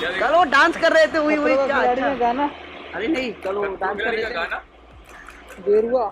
क्या कल वो डांस कर रहे थे वही वही क्या अच्छा। गाना। अरे नहीं कल वो डांस कर रहे थे गाना? गेरुआ।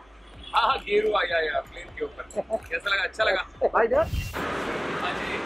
हाँ हाँ गेरू आया यार प्लेन के ऊपर। कैसा लगा? अच्छा लगा? भाई जो। हाँ जी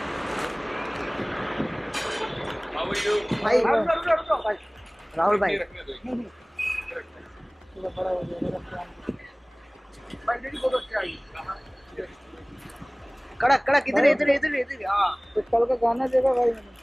हाउ आर यू भाई। राहुल भाई। रखने दो थोड़ा बड़ा हो गया मेरा प्लान कड़क कड़क इधर इधर इधर इधर। हाँ। तो कल का गाना देगा भाई मैंने। क्या?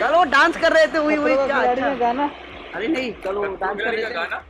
कल वो डांस कर रहे थे वही वही क्या? अच्छा। गाना? अरे नहीं कल वो डांस कर रहे थे। गाना?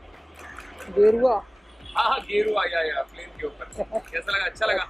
गेरुआ। हाँ हाँ गेरू आया यार प्लेन के ऊपर। कैसा लगा? अच्छा लगा?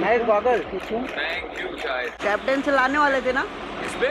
भाई जो बादल। पूछूँ थैंक यू शायद कैप्टन से लाने वाले थे ना? इस पे?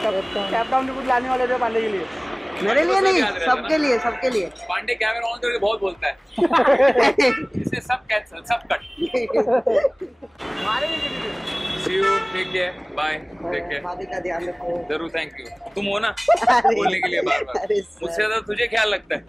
कैप्टन कैप डाउन कुछ लाने वाले थे पांडे के लिए। मेरे लिए नहीं सबके लिए सबके लिए। पांडे कैमरा ऑन करके बहुत बोलता है। इसे सब कैंसिल सब cut you take care bye take care मादी का ध्यान रखो। ज़रूर थैंक यू तुम हो ना? बोलने के लिए बार बार। मुझसे ज़्यादा तुझे क्या लगता है।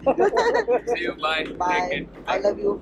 See you bye take bye care I love you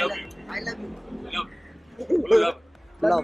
love I love you love love love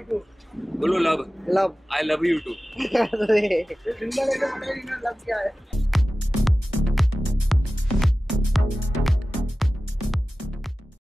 बोलो love love I love you too अरे लव क्या है।